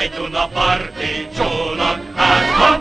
Egy Dunaparti csónak hátha,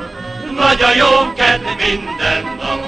nagy a jó kedv minden nap.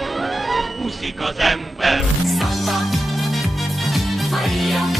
Úszik az ember, Santa Maria,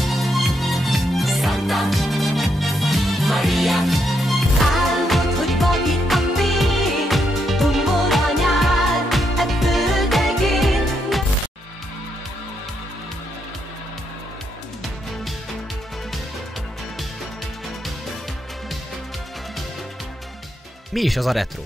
Mi is az a retro?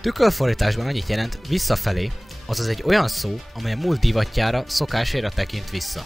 Tükörfordításban annyit jelent visszafelé, azaz egy olyan szó, amely a múlt divatjára, szokásaira tekint vissza.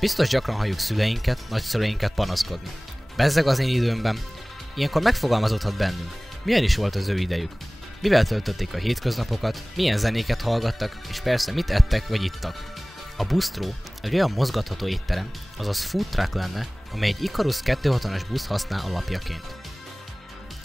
Biztos gyakran halljuk szüleinket, nagyszüleinket panaszkodni. Bezzeg az én időmben, ilyenkor megfogalmazódhat bennünk. Milyen is volt az ő idejük? Mivel töltötték a hétköznapokat, milyen zenéket hallgattak, és persze mit ettek vagy ittak. A Bustro egy olyan mozgatható étterem, azaz food truck lenne, amely egy Icarus 260-as busz használ alapjaként.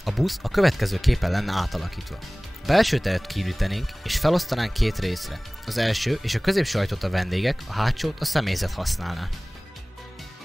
A busz a következő képen lenne átalakítva. A belső teret kiürítenénk és felosztanánk két részre. Az első és a középső ajtót a vendégek, a hátsót a személyzet használná.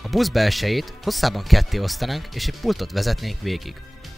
A busz belsejét hosszában ketté osztanánk és egy pultot vezetnénk végig.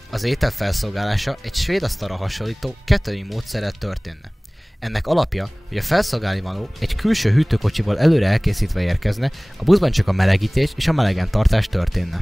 Az étel felszolgálása egy svéd asztalra hasonlító catering módszerrel történne. Ennek alapja, hogy a felszolgálni való egy külső hűtőkocsival előre elkészítve érkezne, a buszban csak a melegítés és a melegen tartás történne.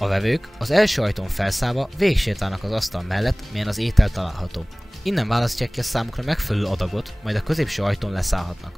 A vevők az első ajtón felszállva végsétálnak az asztal mellett, milyen az étel található. Innen választják ki a számukra megfelelő adagot, majd a középső ajtón leszállhatnak.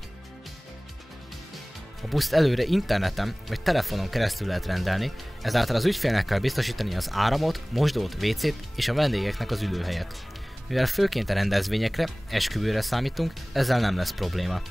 A buszt előre interneten vagy telefonon keresztül lehet rendelni, ezáltal az ügyfélnek kell biztosítani az áramot, mosdót, WC-t és a vendégeknek az ülőhelyet. Mivel főként a rendezvényekre, esküvőre számítunk, ezzel nem lesz probléma.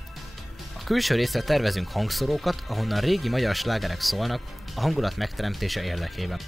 Külső részre tervezünk hangszorókat, ahonnan régi magyar slágerek szólnak, a hangulat megteremtése érdekében.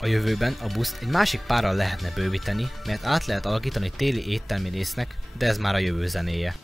A jövőben a buszt egy másik párral lehetne bővíteni, mert át lehet alakítani téli éttermi résznek, de ez már a jövő zenéje.